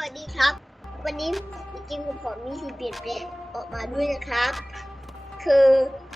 วัสดีครับ วันนี้จริงผมมีสิ่งเปลี่ยนแปลงออกมาด้วยนะครับ คือ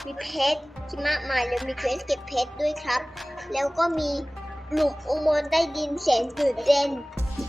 มีเพชรที่มากมายแล้วมีเควสเก็บเพชรด้วยครับ แล้วก็มีหลุมอุโมงค์ใต้ดินแสนตื่นเต้น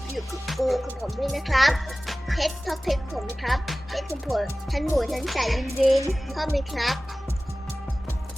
อยู่กับกูของผมด้วยนะครับเพชรท็อปเพชรผมครับเพชรของผมทั้นหมูทั้นสายวินวินชอไหมครับ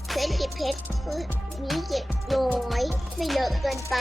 เควสเก็บเพชรมีเก็บน้อยไม่เยอะเกินไป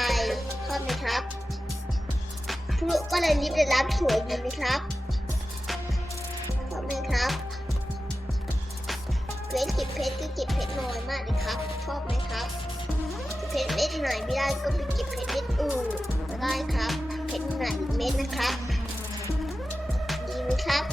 ชอไหมครับ พลุก็เลยรีบได้รับสวยดีไหมครับชอบไหมครับเควสเก็บเพชรก็เก็บเพชรน้อยมากเลยครับ ชอบไหมครับเก็บเพชรเม็ดไหนไม่ได้ก็ไปเก็บเพชรเม็ดอื่นก็ได้ครับ เพชรไหนเม็ดนะครับ ดีไหมครับ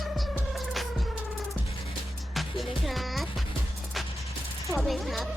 ดีไหมครับชอบไหมครับ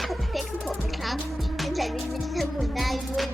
ชอบเพชรของผมไหมครับเป็นสายวินวินที่ทำหมุนได้ด้วย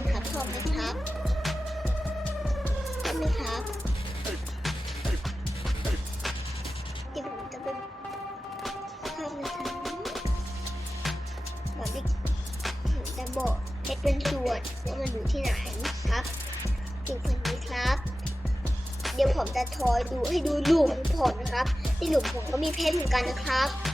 ผมจะทอยดูให้ดูหลุมผมนะครับที่หลุมผมก็มีเพชรเหมือนกันนะครับ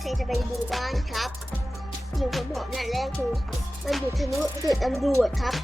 ใครจะไปดูบ้างครับหลุมผมผมนั่นแรกคือมันอยู่ทะลุตึกตำรวจครับ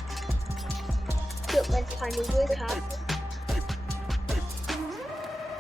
ตึกมันพันนี้ด้วยครับ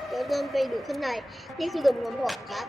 เดี๋ยวเดินไปดูข้างในนี่คือหลุมของผมครับ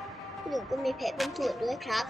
หลุมก็มีเพชรเป็นส่วนด้วยครับ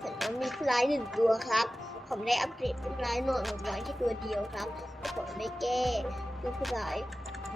เห็นว่ามีผู้ร้ายหนึ่งตัวครับ ผมได้อัปเดตผู้ร้ายหน่อยหนึ่งร้อยที่ตัวเดียวครับผมไม่แก้คือผู้ร้าย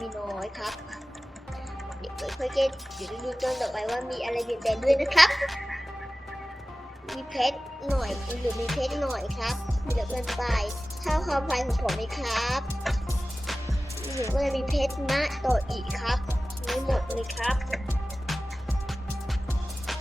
มีน้อยครับเดี๋ยวค่อยๆเก็ตเดี๋ยวดูตอนต่อไปว่ามีอะไรเปลี่ยนแปลงด้วยนะครับ มีเพชรหน่อยหรือมีเพชรหน่อยครับมีเหลือเกินไปถ้าความไฟของผมไหมครับหรือว่ามีเพชรมากต่ออีกครับไม่หมดเลยครับ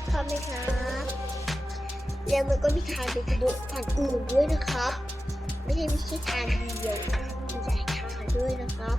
ชอบไหมครับแล้วมันก็มีทางไปทะลุผ่านอื่นด้วยนะครับ ไม่ใช่มีแค่ทางเดียวมีหลายทางด้วยนะครับ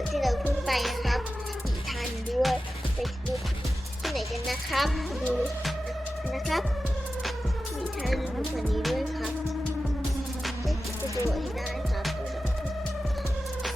จที่เราเพิ่งไปนะครับอีกทางด้วยไปดูที่ไหนกันนะครับดูนะครับมีทางอยู่ฝั่งนี้ด้วยครับไม่จะดูที่ได้ครับ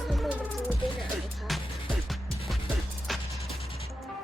แล้วมันดูไปไหนครับ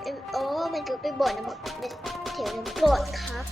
เอ็มโอ้มันจะไปบ่อน้ำเป็นแถวน้ำกรดครับ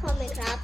พอไหมครับ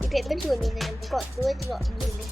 มีเพชรเป็นส่วนหนึ่งในน้ำกรดด้วยตลอดดีไหมครับ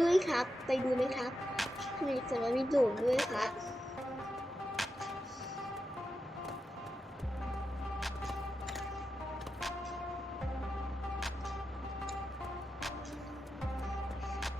ด้วยครับ ไปดูไหมครับมีฟานอนมีหลุมด้วยครับ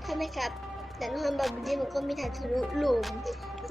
ใช่ไหมครับ แต่นอนบาร์บี้มันก็มีทางทะลุหลุม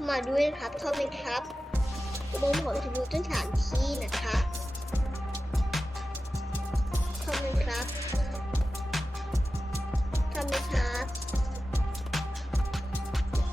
มาด้วยนะครับชอบไหมครับอุโมงค์ของทะลุทั้งสามที่นะคะชอบไหมครับชอบไหมครับ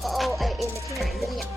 โอ้ไอเอ็นมาที่ไหนเนี่ย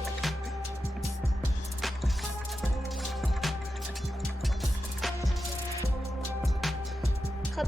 ครับ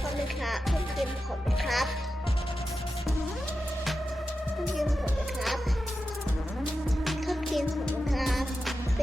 ชอบไหมครับเพิ่มเติมผมนะครับเพิ่มเติมผมนะครับเพิ่มเติมผมนะครับไป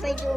ไปดู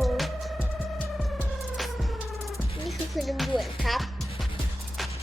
นี่คือคุณตำรวจครับ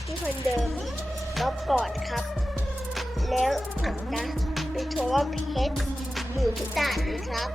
ที่คนเดิมรอบก่อนครับ แล้วผมนะไปโทรว่าเพชรอยู่ที่ด่านนี้ครับ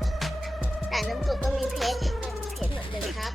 ด่านน้ำตกก็มีเพชรด่านมีเพชรเหมือนเดิมครับ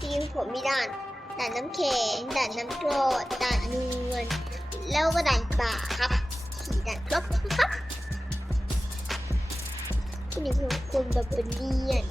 ทีมผมมีด่านด่านน้ำแข็งด่านน้ำกรดด่านเนือนแล้วก็ด่านป่าครับสี่ด่านครบครับคุณนี่คือคนแบบเป็นเนียน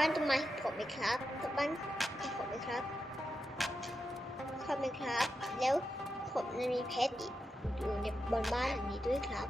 บ้านทำไมผมไหมครับกลับบ้านกับผมไหมครับเข้าไหมครับ แล้วผมจะมีเพชรอีกอยู่ในบนบ้านหลังนี้ด้วยครับ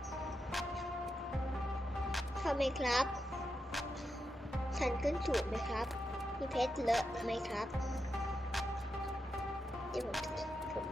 เข้าไหมครับ ฉันขึ้นถูกไหมครับ มีเพชรเลอะไหมครับเดี๋ยวผมผม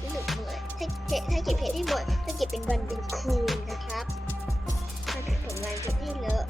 รู้สึกเหนื่อยถ้าเก็บถ้าเก็บเพชรที่หมดถ้าเก็บเป็นวันเป็นคืนนะครับถ้าเกิดผมวันเพชรที่เลอะ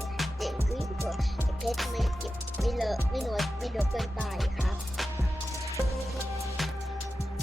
เก็บเพชรไม่เก็บไม่เลอะไม่น้อยไม่เลอะเกินไปครับ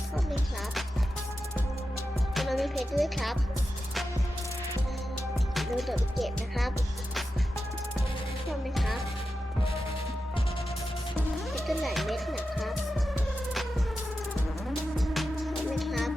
ชอบไหมครับเรามีเพชรด้วยครับดูตัวไปเก็บนะครับชอบไหมครับเพชรก็หลายเม็ดนะครับชอบไหมครับ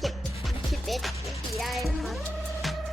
เก็บคิดเบ็ด ได้นะครับ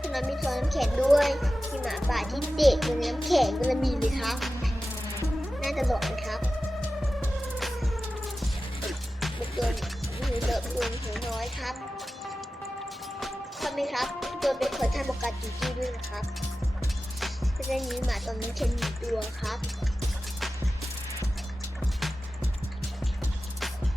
คุณน้ำมีช้อนน้ำแข็งด้วยมีหมาป่าที่เด็กอยู่ในน้ำแข็งก็เลยมีเลยครับ น่าจะบอกนะครับเป็นตัวมือเลิกตัวหัวน้อยครับทำไหมครับตัวเป็นคนท่านบอกกาจูจี้ด้วยนะครับจะได้มีหมาตอนนี้เคนหนึ่งตัวครับ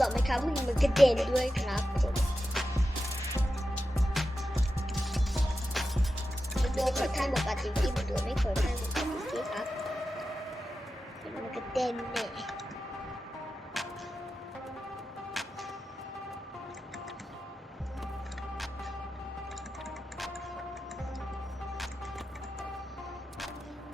หนหลอกไหมครับมันมันกระเด็นด้วยครับผมมันตัวขอท่านบอกกับจริงๆมันตัวไม่ขอท่านบอกกับจริงๆครับมันกระเด็นเนี่ย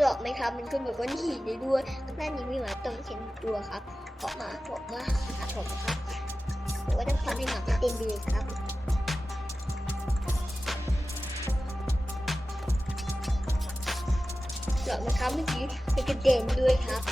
หลอกไหมครับ มันขึ้นแบบว่าหีได้ด้วยด้านนี้มีหมาตรงเข็นตัวครับ ออกมาบอกว่าหาผมครับผมว่าต้องทำให้หมาเต็มไปเลยครับเจาะนะครับเมื่อกี้เป็นกระเด็นด้วยครับ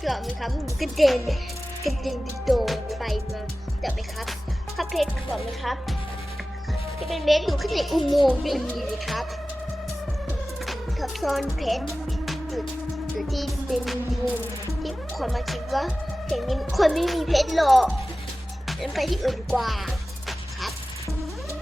เจาะไหมครับกระเด็นกระเด็นไปโดนไปมาเจาะไหมครับคัพเพชรเจาะไหมครับที่เป็นเบสอยู่ข้างในอุโมงค์ไม่มีเลยครับ ทับซ้อนเพชรอยู่อยู่ที่เป็นมุมที่คนมาคิดว่าแถวนี้คนไม่มีเพชรหรอกงั้นไปที่อื่นกว่าครับ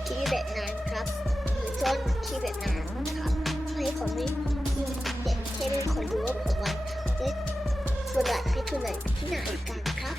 คิดแบบนั้นครับหรือซ่อนที่แบบนั้นครับให้คนไม่เด็กแค่เป็นคนรู้ว่าผมวันเด็กส่วนใหญ่เพชรส่วนใหญ่ที่ไหนกันครับ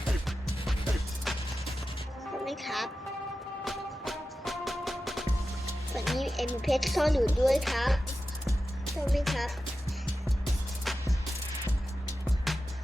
ใช่ไหมครับวันนี้เอ็มเพชรซ่อนอยู่ด้วยครับ ใช่ไหมครับ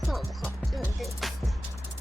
ขอขอผมจะ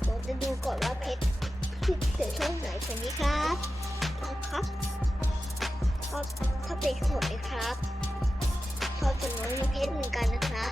ผมจะดูก่อนว่าเพชรเกิดช่องไหนคนนี้ครับครับชอบชอบเพชรสวยครับชอบจำนวนเพชรเหมือนกันนะคะ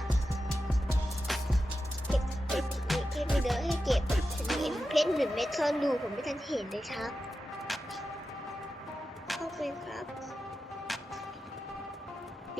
เก็บเก็บมีเพชรมีเยอะให้เก็บฉันเห็นเพชรหนึ่งเม็ดซ่อนดูผมไม่ทันเห็นเลยครับเข้าไปครับ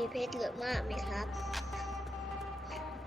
มีเพชรเยอะมากไหมครับ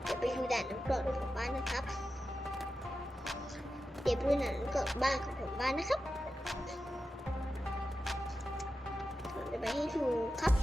เดี๋ยวไปดูด่านน้ำกรดของบ้านนะครับ เดี๋ยวไปดูด่านน้ำกรดบ้านของผมบ้านนะครับผมจะไปให้ดูครับ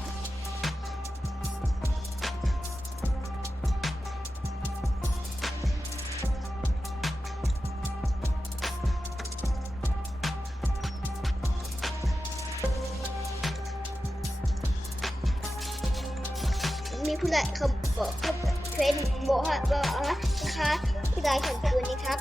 มีผู้ใดเขาบอกเขาเฟซบอกว่าบอกว่านะคะผู้ใดของตัวนี้ครับ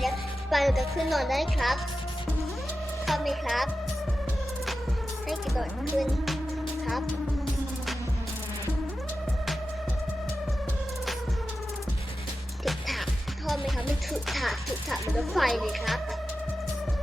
แล้วปลาจะขึ้นนอนได้ครับเข้าไหมครับ ให้กระโดดขึ้นครับถึกถากชอไหมครับไม่ถึกถากถึกถากเหมันรถไฟเลยครับ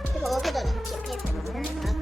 ที่บอกว่ากระโดดลงเก็บเพชรแบบนี้ได้ครับ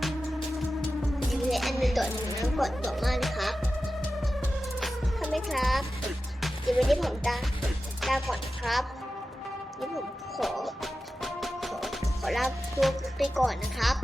มีเพชรอันนึงตัวหนึ่งแล้วกดตัวมากเลยครับ ครับเดี๋ยววันนี้ผมตาลาก่อนครับนี่ผมขอ ขอขอลาตัวไปก่อนนะครับ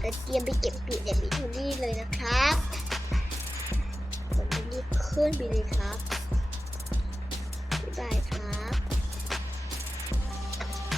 แล้วเตรียมไปเก็บปีกเด็บิทูรี่เลยนะครับผมจะรีบขึ้นไปเลยครับบ๊ายบายครับ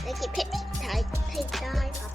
และเก็บเพชรท้ายให้ได้ครับ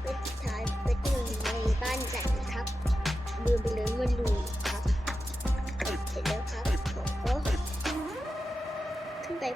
เพชรท้ายเพชรหนึ่งในบ้านจัดนะครับลืมไปเลยว่าดู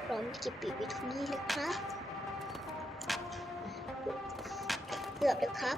พร้อมเก็บปีกไว้ทุกนี่เลยครับเกือบแล้วครับ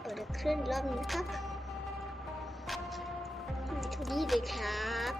เปิดเครื่องรอบนี้นะครับว้ทุกนี่เลยครับ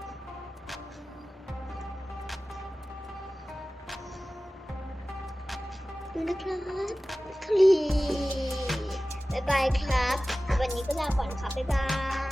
ดูนะครับคลีบายบายครับ วันนี้ก็ลาก่อนครับ บ๊ายบาย